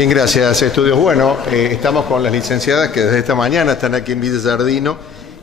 Bien, gracias, estudios. Bueno, eh, estamos con las licenciadas que desde esta mañana están aquí en Villa Jardino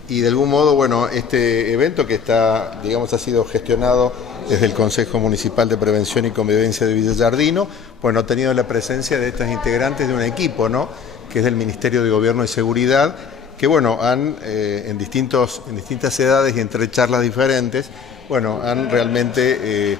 y de algún modo, bueno, este evento que está, digamos, ha sido gestionado desde el Consejo Municipal de Prevención y Convivencia de Villa Jardino, bueno, ha tenido la presencia de estas integrantes de un equipo, ¿no? Que es del Ministerio de Gobierno y Seguridad, que, bueno, han, eh, en, distintos, en distintas edades y entre charlas diferentes, bueno, han realmente... Eh,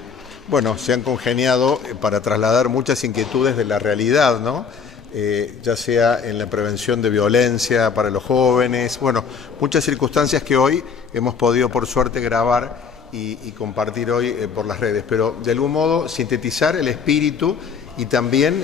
bueno, se han congeniado eh, para trasladar muchas inquietudes de la realidad, ¿no? Eh, ya sea en la prevención de violencia para los jóvenes, bueno, muchas circunstancias que hoy hemos podido por suerte grabar y, compartir hoy eh, por las redes, pero de algún modo sintetizar el espíritu y también,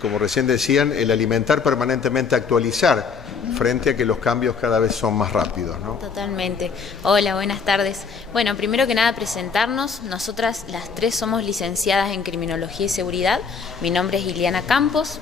como recién decían, el alimentar permanentemente, actualizar frente a que los cambios cada vez son más rápidos. ¿no? Totalmente. Hola, buenas tardes. Bueno, primero que nada presentarnos. Nosotras las tres somos licenciadas en Criminología y Seguridad. Mi nombre es Iliana Campos.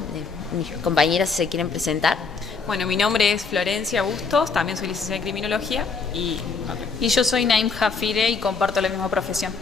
Mis compañeras se quieren presentar. Bueno, mi nombre es Florencia Bustos, también soy licenciada en Criminología. Y, y yo soy Naim Jafire y comparto la misma profesión.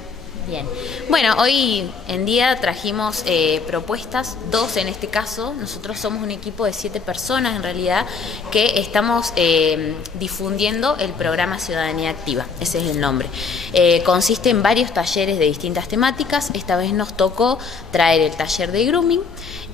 Bien. Bueno, hoy en día trajimos eh, propuestas, dos en este caso. Nosotros somos un equipo de siete personas en realidad que estamos eh, difundiendo el programa Ciudadanía Activa. Ese es el nombre. Eh, consiste en varios talleres de distintas temáticas. Esta vez nos tocó traer el taller de grooming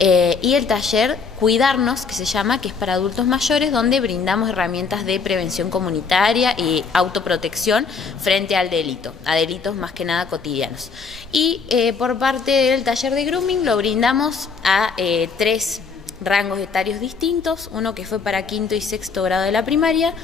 y el taller Cuidarnos, que se llama, que es para adultos mayores, donde brindamos herramientas de prevención comunitaria y autoprotección frente al delito, a delitos más que nada cotidianos. Y eh, por parte del taller de grooming lo brindamos a eh, tres rangos etarios distintos, uno que fue para quinto y sexto grado de la primaria,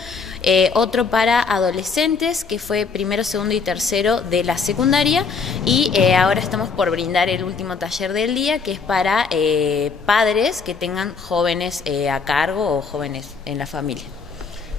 eh, otro para adolescentes, que fue primero, segundo y tercero de la secundaria, y eh, ahora estamos por brindar el último taller del día, que es para eh, padres que tengan jóvenes a cargo o jóvenes en la familia.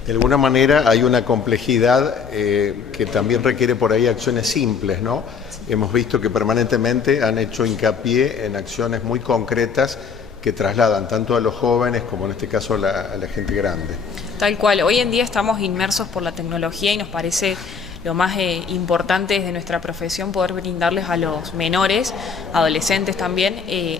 De alguna manera hay una complejidad que también requiere por ahí acciones simples, ¿no? Hemos visto que permanentemente han hecho hincapié en acciones muy concretas que trasladan tanto a los jóvenes como en este caso a la, gente grande. Tal cual, hoy en día estamos inmersos por la tecnología y nos parece lo más eh, importante desde nuestra profesión poder brindarles a los menores, adolescentes también, eh,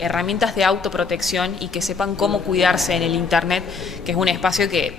herramientas de autoprotección y que sepan cómo cuidarse en el Internet, que es un espacio que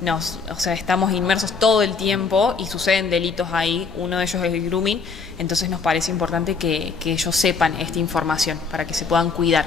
nos, o sea, estamos inmersos todo el tiempo y suceden delitos ahí, uno de ellos es el grooming, entonces nos parece importante que ellos sepan esta información para que se puedan cuidar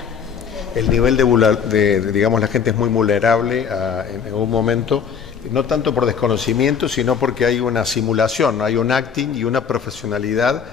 el nivel de, digamos, la gente es muy vulnerable en algún momento, no tanto por desconocimiento, sino porque hay una simulación, hay un acting y una profesionalidad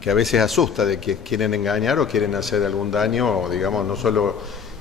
que a veces asusta de que quieren engañar o quieren hacer algún daño, digamos, no solo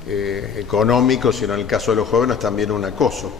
eh, económico, sino en el caso de los jóvenes también un acoso.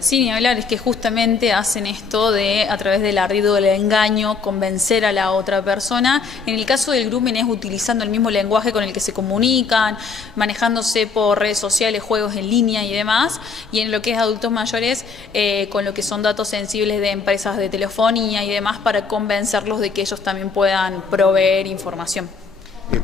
Sí, ni hablar, es que justamente hacen esto de, a través del ardido del engaño, convencer a la otra persona. En el caso del grooming es utilizando el mismo lenguaje con el que se comunican, manejándose por redes sociales, juegos en línea y demás. Y en lo que es adultos mayores, eh, con lo que son datos sensibles de empresas de telefonía y demás, para convencerlos de que ellos también puedan proveer información.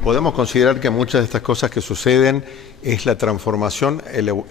Podemos considerar que muchas de estas cosas que suceden es la transformación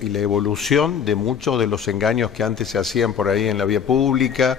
y la evolución de muchos de los engaños que antes se hacían por ahí en la vía pública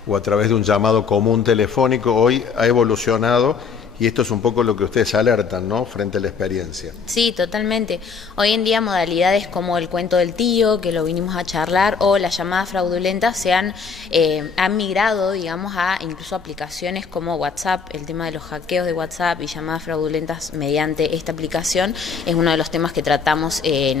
o a través de un llamado común telefónico. Hoy ha evolucionado y esto es un poco lo que ustedes alertan, ¿no? Frente a la experiencia. Sí, totalmente. Hoy en día modalidades como el cuento del tío, que lo vinimos a charlar, o las llamadas fraudulentas se han, eh, han migrado, digamos, a incluso aplicaciones como WhatsApp. El tema de los hackeos de WhatsApp y llamadas fraudulentas mediante esta aplicación es uno de los temas que tratamos eh, en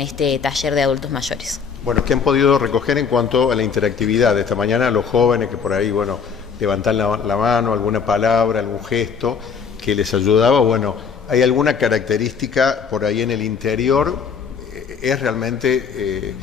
este taller de adultos mayores. Bueno, ¿qué han podido recoger en cuanto a la interactividad de esta mañana? Los jóvenes que por ahí, bueno, levantan la mano, alguna palabra, algún gesto que les ayudaba. Bueno, ¿hay alguna característica por ahí en el interior? Eh, ¿Es realmente eh,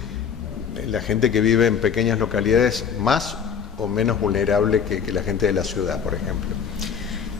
la gente que vive en pequeñas localidades más o menos vulnerable que, la gente de la ciudad, por ejemplo?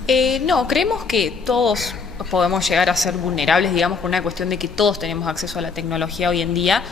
Eh, no, creemos que todos podemos llegar a ser vulnerables, digamos, por una cuestión de que todos tenemos acceso a la tecnología hoy en día.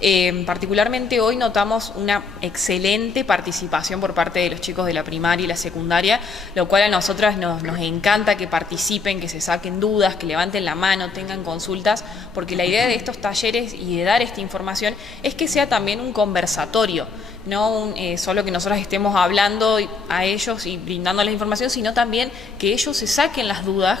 Eh, particularmente hoy notamos una excelente participación por parte de los chicos de la primaria y la secundaria, lo cual a nosotras nos, encanta que participen, que se saquen dudas, que levanten la mano, tengan consultas, porque la idea de estos talleres y de dar esta información es que sea también un conversatorio no eh, solo que nosotros estemos hablando a ellos y brindándoles información, sino también que ellos se saquen las dudas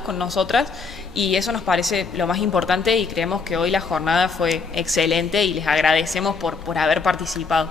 con nosotras y eso nos parece lo más importante y creemos que hoy la jornada fue excelente y les agradecemos por, por haber participado.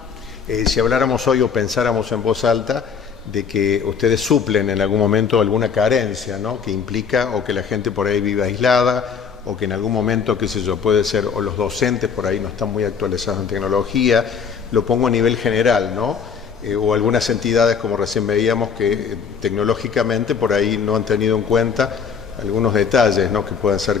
Eh, si habláramos hoy o pensáramos en voz alta, de que ustedes suplen en algún momento alguna carencia, ¿no? Que implica o que la gente por ahí vive aislada o que en algún momento, qué sé yo, puede ser, o los docentes por ahí no están muy actualizados en tecnología, lo pongo a nivel general, ¿no? Eh, o algunas entidades, como recién veíamos, que eh, tecnológicamente por ahí no han tenido en cuenta algunos detalles que pueden ser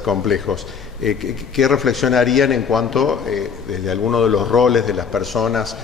complejos. Eh, ¿qué, reflexionarían en cuanto, desde alguno de los roles de las personas,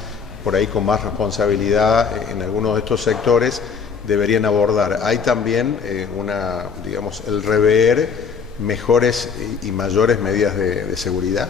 por ahí con más responsabilidad en algunos de estos sectores, deberían abordar? Hay también una, digamos, el rever mejores y mayores medidas de, seguridad?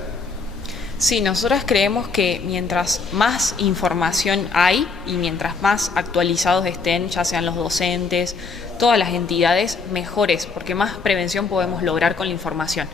Sí, nosotras creemos que mientras más información hay y mientras más actualizados estén, ya sean los docentes, todas las entidades, mejores, porque más prevención podemos lograr con la información.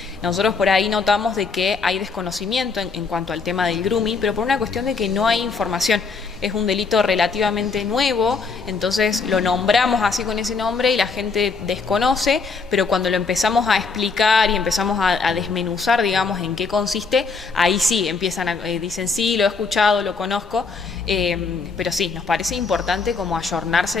Nosotros por ahí notamos de que hay desconocimiento en, cuanto al tema del grooming, pero por una cuestión de que no hay información. Es un delito relativamente nuevo, entonces lo nombramos así con ese nombre y la gente desconoce, pero cuando lo empezamos a explicar y empezamos a, desmenuzar, digamos, en qué consiste, ahí sí empiezan a, eh, dicen sí, lo he escuchado, lo conozco, eh, pero sí, nos parece importante como ayornarse,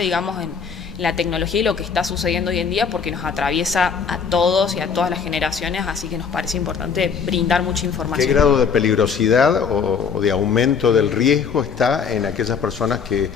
digamos, en la tecnología y lo que está sucediendo hoy en día porque nos atraviesa a todos y a todas las generaciones, así que nos parece importante brindar mucha información. ¿Qué grado de peligrosidad o, de aumento del riesgo está en aquellas personas que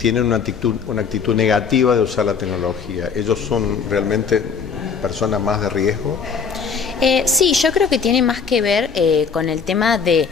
tienen una actitud, una actitud negativa de usar la tecnología? ¿Ellos son realmente personas más de riesgo? Eh, sí, yo creo que tiene más que ver eh, con el tema de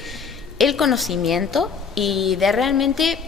el conocimiento y de realmente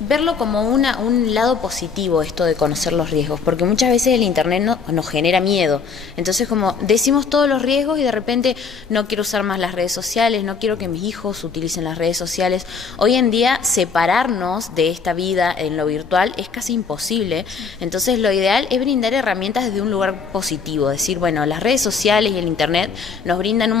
verlo como una, un lado positivo esto de conocer los riesgos, porque muchas veces el Internet no, nos genera miedo. Entonces como decimos todos los riesgos y de repente no quiero usar más las redes sociales, no quiero que mis hijos utilicen las redes sociales. Hoy en día separarnos de esta vida en lo virtual es casi imposible. Entonces lo ideal es brindar herramientas desde un lugar positivo, decir, bueno, las redes sociales y el Internet nos brindan un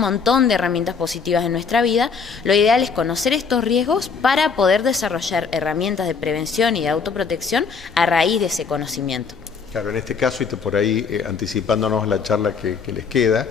montón de herramientas positivas en nuestra vida. Lo ideal es conocer estos riesgos para poder desarrollar herramientas de prevención y de autoprotección a raíz de ese conocimiento. Claro, en este caso, y por ahí eh, anticipándonos la charla que, les queda,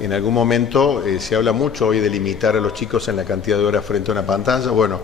en algún momento eh, se habla mucho hoy de limitar a los chicos en la cantidad de horas frente a una pantalla. Bueno,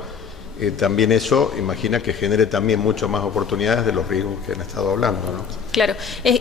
eh, también eso imagina que genere también mucho más oportunidades de los riesgos que han estado hablando. ¿no? Claro,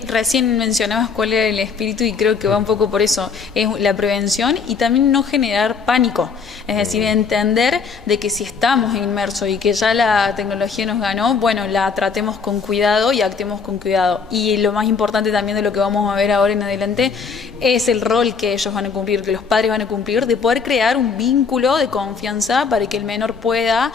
recién mencionabas cuál era el espíritu y creo que va un poco por eso, es la prevención y también no generar pánico, es decir, entender de que si estamos inmersos y que ya la tecnología nos ganó, bueno, la tratemos con cuidado y actuemos con cuidado. Y lo más importante también de lo que vamos a ver ahora en adelante es el rol que ellos van a cumplir, que los padres van a cumplir, de poder crear un vínculo de confianza para que el menor pueda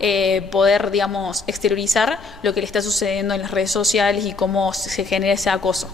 eh, poder, digamos, exteriorizar lo que le está sucediendo en las redes sociales y cómo se genera ese acoso.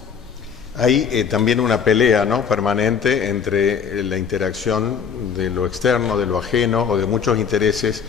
Hay eh, también una pelea ¿no? permanente entre eh, la interacción de lo externo, de lo ajeno o de muchos intereses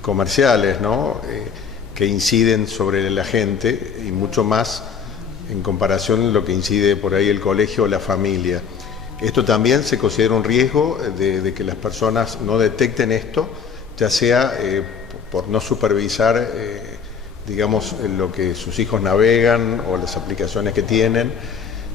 comerciales ¿no? que inciden sobre la gente y mucho más en comparación lo que incide por ahí el colegio o la familia. Esto también se considera un riesgo de, que las personas no detecten esto, ya sea por no supervisar, eh, digamos, lo que sus hijos navegan o las aplicaciones que tienen.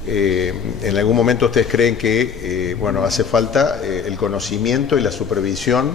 Eh, en algún momento ustedes creen que, eh, bueno, hace falta el conocimiento y la supervisión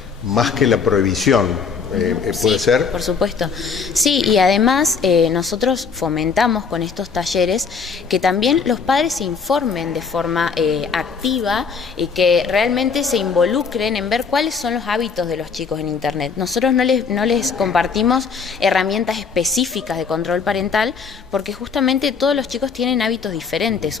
más que la prohibición eh, eh, ¿Puede ser? Por supuesto. Sí, y además eh, nosotros fomentamos con estos talleres que también los padres se informen de forma activa y que realmente se involucren en ver cuáles son los hábitos de los chicos en Internet. Nosotros no les, no les compartimos herramientas específicas de control parental porque justamente todos los chicos tienen hábitos diferentes,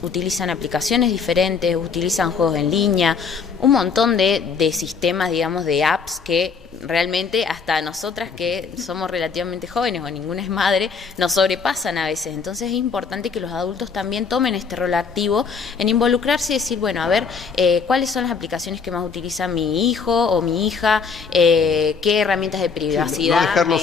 utilizan aplicaciones diferentes, utilizan juegos en línea, un montón de, de sistemas, digamos, de apps que realmente hasta nosotras que somos relativamente jóvenes o ninguna es madre, nos sobrepasan a veces. Entonces es importante que los adultos también tomen este rol activo en involucrarse y decir, bueno, a ver, eh, ¿cuáles son las aplicaciones que más utiliza mi hijo o mi hija? Eh, ¿Qué herramientas de privacidad? no dejarlos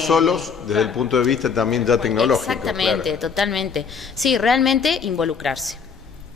solos desde el punto de vista también ya tecnológico. Exactamente, totalmente. Sí, realmente involucrarse.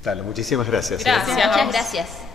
Dale, muchísimas gracias. Gracias. Muchas gracias.